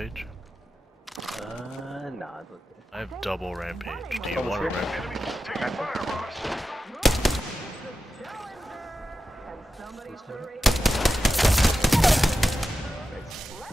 rampage? Uh, nah, it's okay. I have double rampage. Do you want a rampage?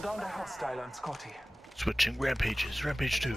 Down the hostile on Scotty. Switching rampages. Rampage 2.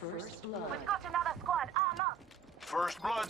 First blood. We've got another squad. Arm up. First blood.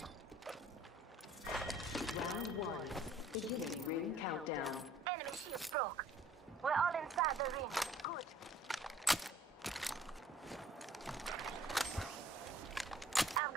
Round one. Beginning ring countdown. Enemy shield broke. We're all inside the ring. Good. I've got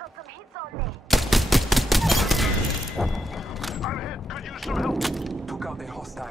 some hits on me. I'm hit. Could use some help. Took out the hostile.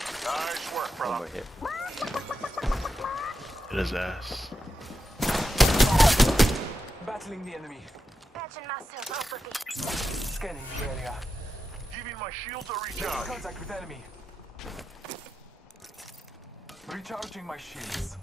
Nice work, One brother. more hit. Hit his ass. Battling the enemy. Patching myself up a bit. Scanning the area. Giving my shield a recharge. Contact with enemy. Recharging my shields.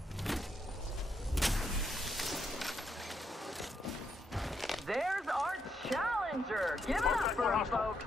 There's our challenger. Give it up for him, folks.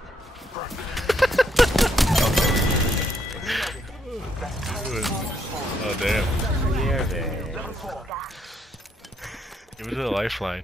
Oh damn. Here, there. Give it to the lifeline.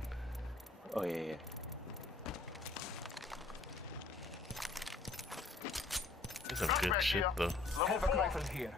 Oh, yeah, yeah. That's some good shit though. Level Havoc four. rifle here.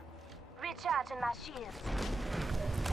Recharging my shields.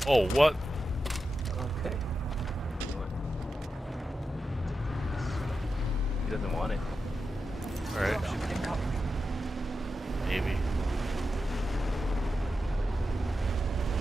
Oh, what? Okay. Doesn't want it. Alright, Dropship incoming. maybe.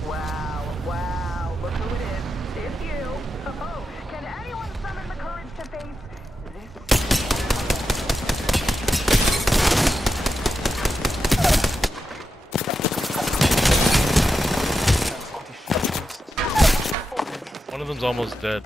Wow, wow, look who it is. It's you. Oh, can anyone summon the courage to face this? One of them's almost dead.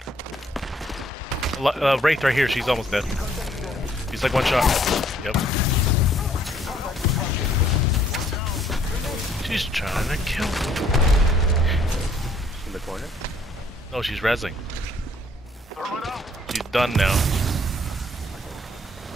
Uh, Wraith right here, she's almost dead. He's like one shot. Yep. She's trying to kill me. In the corner. No, she's rezzing. She's done now. It's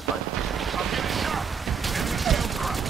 fine. I'm getting shot. Enemy shield cracked.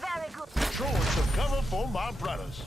Very good. Throwing some cover for my brothers.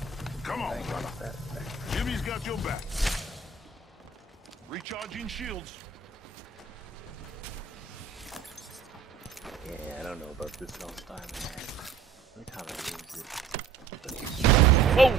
Come on. Thank God for that. Jimmy's got your back. Recharging shields. Yeah, I don't know about this All-Star, man. Every time I use it. Whoa!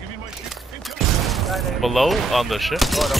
Give me my shield. Incoming. Below on the ship. Oh, no.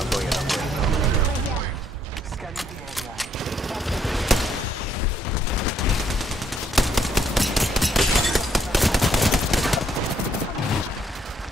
I'm going in, I'm going in. Scanning the area.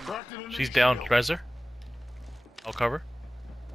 Cracked an enemy She's down. Trezor. I'll cover.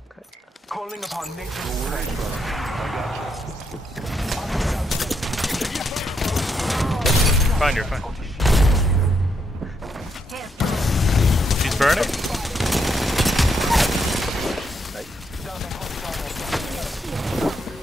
Okay. Calling upon nature's Fine, you're fine. She's burning. Nice. Down the hostile.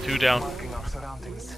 Two down. Marking our surroundings.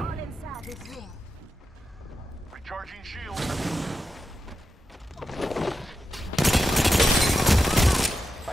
All inside this ring. Recharging shield.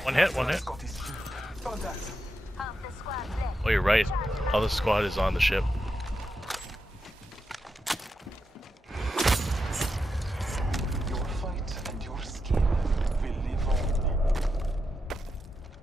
One hit, one hit. Scotty shield. Contact. Half the squad left. Oh, you're right. Other squad is on the ship. Your fight and your skill will live on.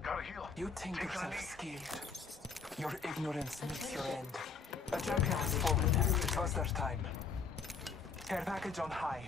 Gotta heal. You think Take yourself a knee. skilled. Your ignorance meets your end. A champion has fallen. It was their time. Care package on high.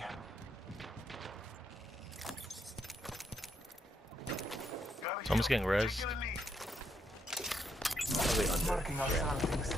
Someone's getting rezzed. Taking a under. Marking our Yeah. surroundings.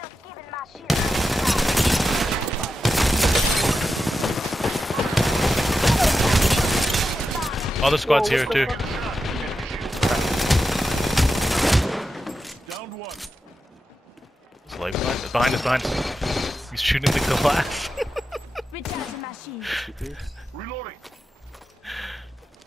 Just giving my shield. Other squad's here too. Downed one. It's lifeline. It's behind us, behind us. He's shooting the glass. Recharging my shield. Reloading.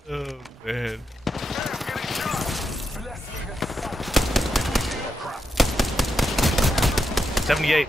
oh man. 78.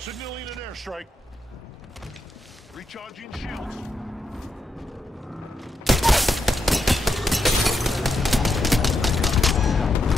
Signaling an airstrike. Recharging shields.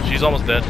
She's almost dead.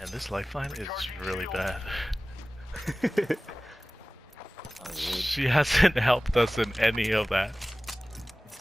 And this lifeline is really bad. I would. She hasn't helped us in any of that.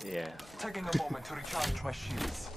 Yeah. Taking a moment to recharge my shields.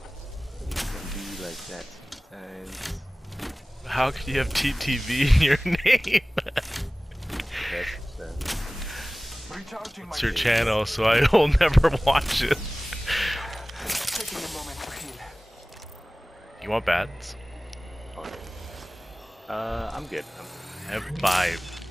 It can be like that sometimes. How could you have TTV in your name? That's Recharging my it's your channel, so I will never watch it. Taking a moment to heal. You want bats? Uh, I'm good. I'm, I have five.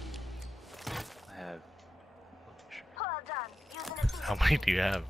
I have. Well done. Using a beast. How many do you have?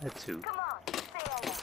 I have two. Come on. Stay alert.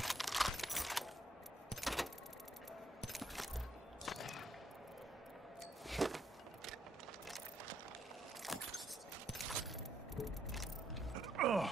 Ugh.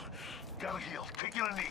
Gotta heal. Taking a knee.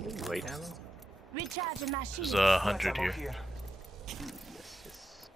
Ooh, Light ammo? There's a hundred ammo here. Yes, yes.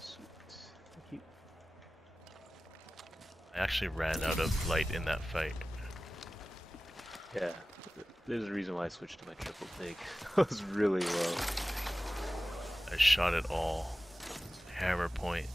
Sweet. Thank you. I actually ran out of light in that fight. Yeah. There's a reason why I switched to my triple pig. I was really low. I shot it all. Hammer point.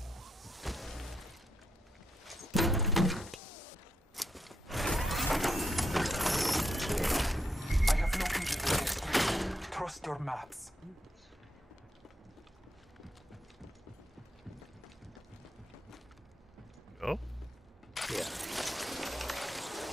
I have located the next ring. Trust your maps. Oh, Yeah.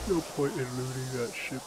No point in looting that ship.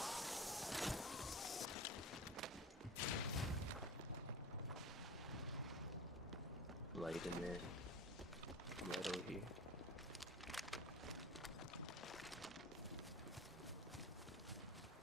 Light in there. Metal here.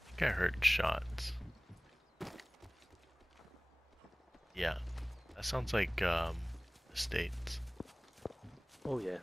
I think I heard shots. Yeah, that sounds like um, the states. Oh yeah.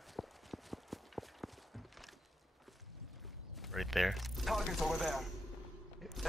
Right there. Target's over there.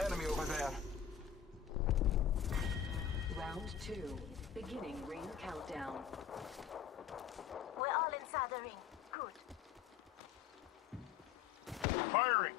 Enemy over there. Round two. Beginning ring countdown. We're all inside the ring. Good. Firing.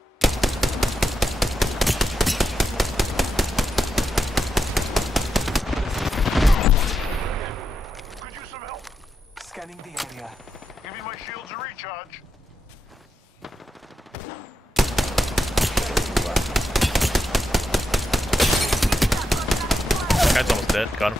Could use some help. Scanning the area. Giving my shields a recharge. Guy's almost dead. Got him.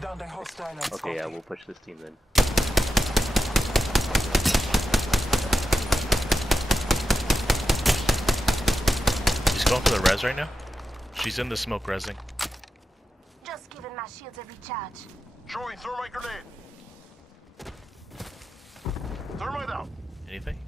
Down the hostile and Okay, yeah, we'll push this team then. He's going for the res right now. She's in the smoke resing. Just giving my shields a recharge. Throwing my grenade. Thermite out. Anything?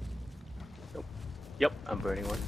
Yep, I'm burning one.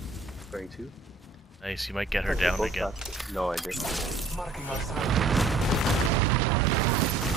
Burning two. Nice. You might get her Okay, down again. shots. No, I didn't. Marking our surroundings.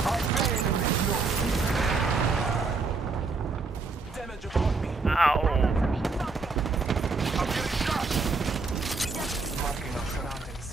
I failed in this note. Damage upon me. Ow! I'm getting shot. Marking our surroundings.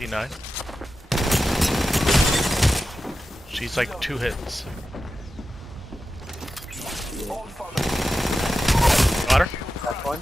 D9. She's like two hits. Got her? That one.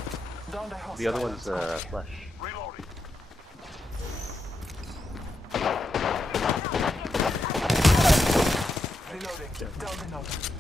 Down the hostile The other and one's uh, scouting. flesh. Reloading. Reloading. Down the note.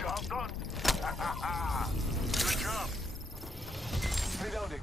Job done. Good job. Reloading.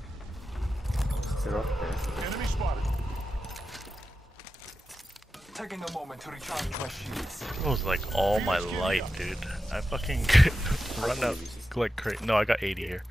They're up there. Enemy spotted. Taking a moment to recharge my shields. It was like all my light, dude. I fucking run out like crazy. No, I got 80 here.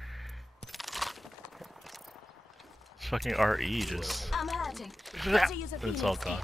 It's fucking RE just. I'm hurting. Better use It's all Phoenix gone.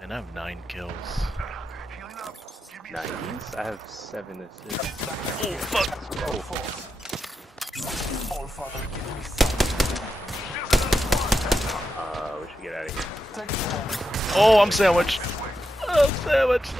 And I have nine kills. Healing up. Give me a second. Nice. I have seven assists. Oh fuck! All force. All father, give me some. Distance. Uh, we should get out of here. Take a stand. Oh, I'm sandwiched. Oh, I'm sandwiched.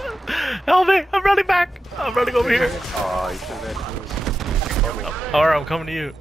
Help me! I'm running back. I'm running over here. Oh, you should have Alright, I'm coming to you.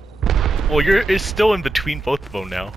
Well, you're it's still in between both of them now.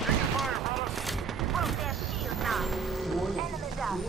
Taking fire, brother. Broke their shield now. Enemy down.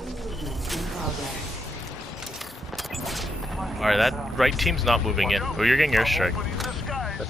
Alright, that right team's not moving in. Oh, you're getting airstrike. Opening the skies.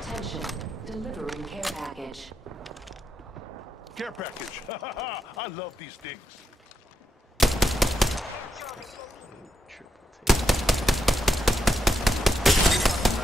Attention. Delivering care package. Care package. I love these things.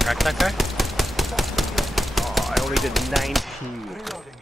Crack that guy? Oh, I only did 19. Reloading.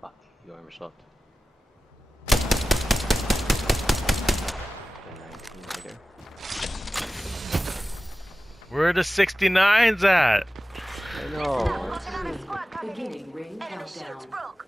Fuck, you armor swapped. 19 right there. Where are the 69s at? I know. Another squad coming in. Beginning ring Enemy shields countdown. broke.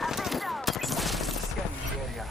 I've been down. Scanning the area.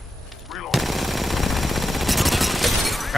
Reload.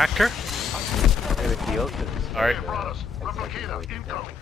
Cracked her? Enemy field. Alright. Brothers. Replicator incoming.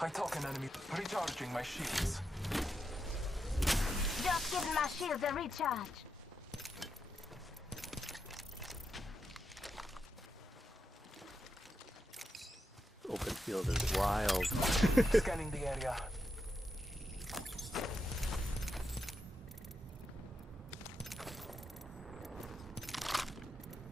I talk an enemy. Recharging my shields. Just giving my shields a recharge. Open field is wild. Scanning the area.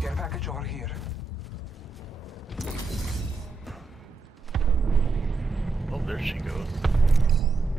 Care package over here. Oh, there she goes.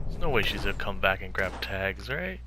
There's no way she's gonna come back and grab tags, right?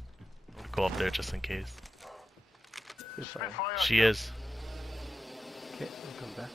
Go up there just in case. Just fine. Spitfire. She is. Okay, I'll come back.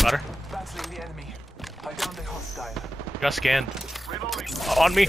Got her. Battling the enemy. I downed a hostile. Got scanned. Reloading. On me.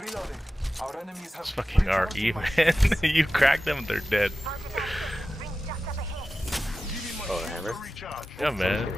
Reloading. Our enemies have It's fucking RE, man. you crack them, they're dead. Ring just up ahead. Giving my Oh, shields hammer? a recharge. Yeah, man. Okay, you guys back there. Trust to the old father. Recharging my shield.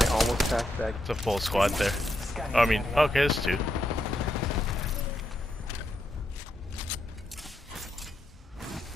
I almost passed back. It's a full squad there. Scanning I mean, okay, there's two.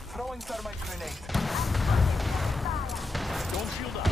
Throwing thermite grenade. Don't shield up.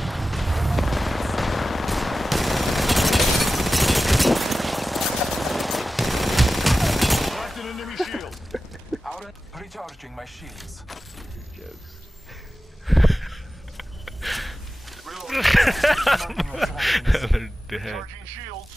Cracked an enemy shield. Our recharging my shields. Jokes. Reloading. Marking your surroundings. they're dead. Charging shields.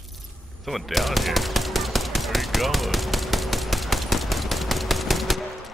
Someone down here. Where are you going?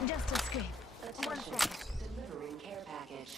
Just escape. One Attention. Delivering care package.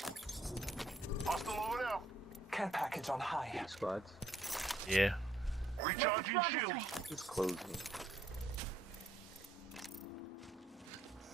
Hostile over there. Care package on high. Squads. Yeah. Recharging Explode this shields. way. Just closing.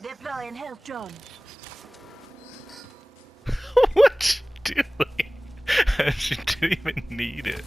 Deploying health drone. what she doing? she didn't even need it.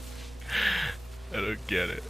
I don't get it.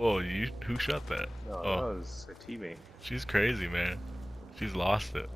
Whoa, you who shot that? No, oh, that was a teammate. she's crazy, man. She's lost it.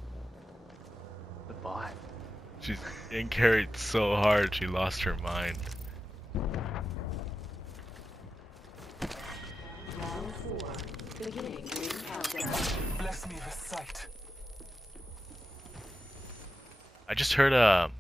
The bot. She's getting carried so hard, she lost her mind. Round four. Beginning ring countdown. Bless me with sight. I just heard a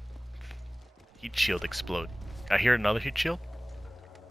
heat shield explode. I hear another heat shield.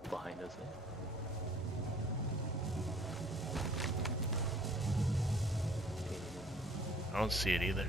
Behind us. Eh? I don't see it either.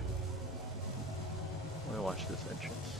Let me watch this entrance.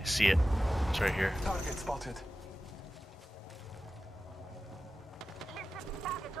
I see it. It's right here. Target spotted. Listen, target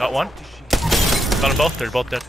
on. one. Got them both. They're both dead.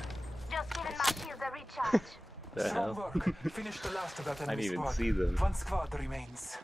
Just giving my shields a recharge. The Strong hell? work. Finish the last of that enemy didn't even squad. see them. One squad remains.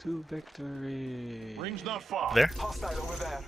To victory. Ring's not far. There. Hostile over there.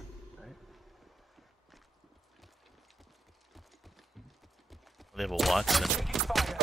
They have a Wattson. Taking fire.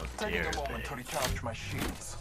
Oh Taking dear. a moment to recharge my shields.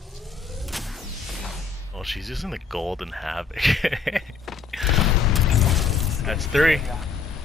Oh, she's using the golden havoc. That's three.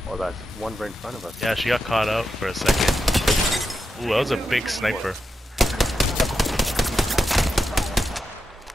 Oh, that's one right in front of us. Yeah, she got caught out for a second. Ooh, that was a big sniper.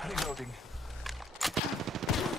Reloading.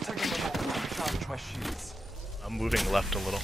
Taking a moment to recharge my shields. I'm moving left a little.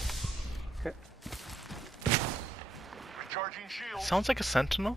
Sounds like a sentinel.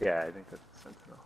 Yeah, I think that's a sentinel.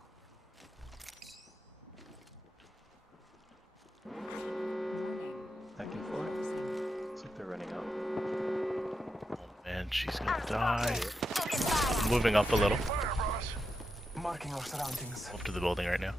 Back and forth. Looks like they're running out. Man, she's gonna die. I'm moving up a little. Marking our surroundings. Up to the building right now.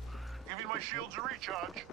Giving my shields a recharge.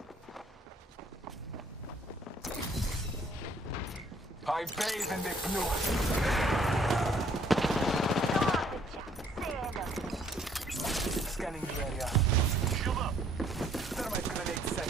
I bathe in the blue. Come on, bitch. Say hello. Scanning the area. Shield up. Thermite grenade set.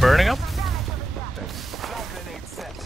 Burning up? Damage over here. Frag grenade set.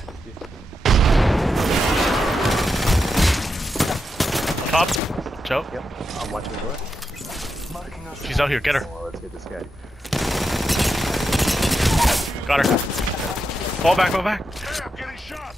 On top. Joe. Yep, I'm watching the door. Marking our She's out here. Get her. Oh, let's get this guy. Got her. Fall back, fall back. Hey, I'm getting shot.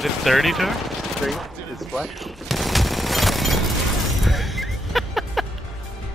Did 30 to her? Three. It's black.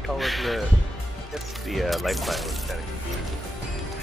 How was the? I guess the uh, lifeline was kind of confusing.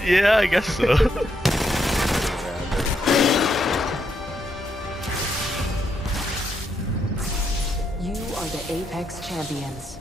Yeah, I guess so. You are the Apex Champions.